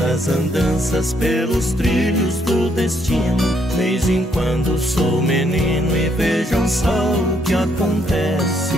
andanças pelos trilhos do destino. Vez em quando sou menino e vejam só o que acontece.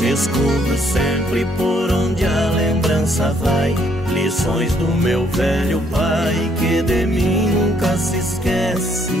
Descubro sempre por onde a lembrança vai. Lições do meu velho pai que de mim nunca se esquece.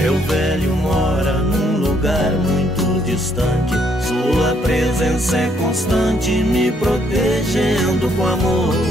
Meu velho mora num lugar muito distante. Sua presença é constante, me protegendo com amor.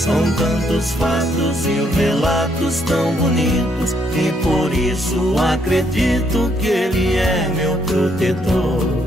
São tantos fatos e relatos tão bonitos e por isso acredito que ele é meu protetor.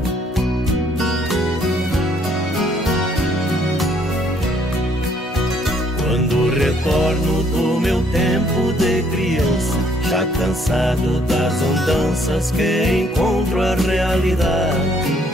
Quando retorno do meu tempo de criança, já cansado das andanças que encontro a realidade.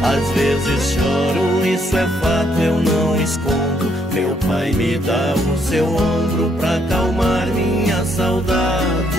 Às vezes choro, isso é fato, eu não escondo. Meu pai me dá o seu ombro pra acalmar minha saudade.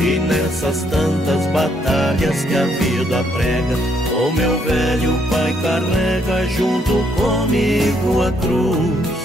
E nessas tantas batalhas que a vida prega, o meu velho pai carrega junto comigo a cruz.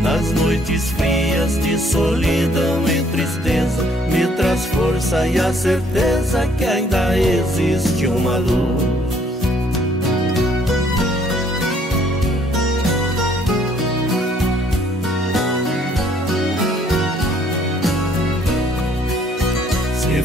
Nas noites frias de solidão e tristeza, me traz força e a certeza que ainda existe uma luz.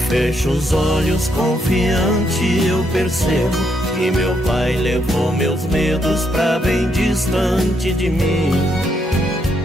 Fecho os olhos confiante, eu percebo que meu pai levou meus medos pra bem distante de mim.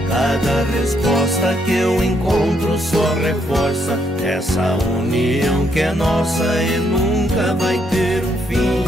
Cada resposta que eu encontro só reforça essa união que é nossa e nunca vai ter um fim.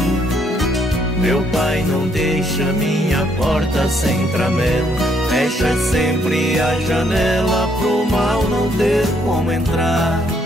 Meu pai não deixa minha porta sem tramela, fecha sempre a janela pro mal não ter como entrar.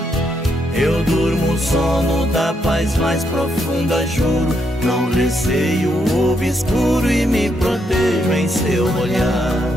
Eu durmo o sono da paz mais profunda, juro. Não receio o obscuro e me protejo em seu olhar.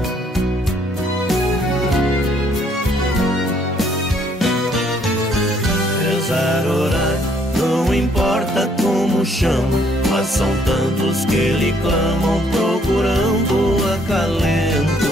Rezar, orar, não importa como chamo, mas são tantos que lhe clamam procurando acalento.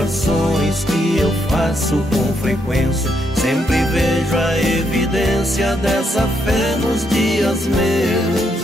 Orações que eu faço com frequência, sempre vejo a evidência dessa fé nos dias meus.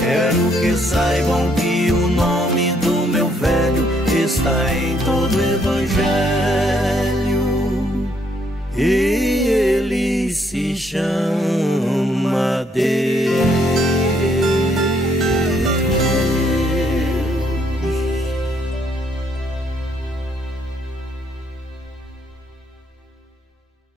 Quero que saibam que o nome do meu velho está em todo o Evangelho. E ele se chama.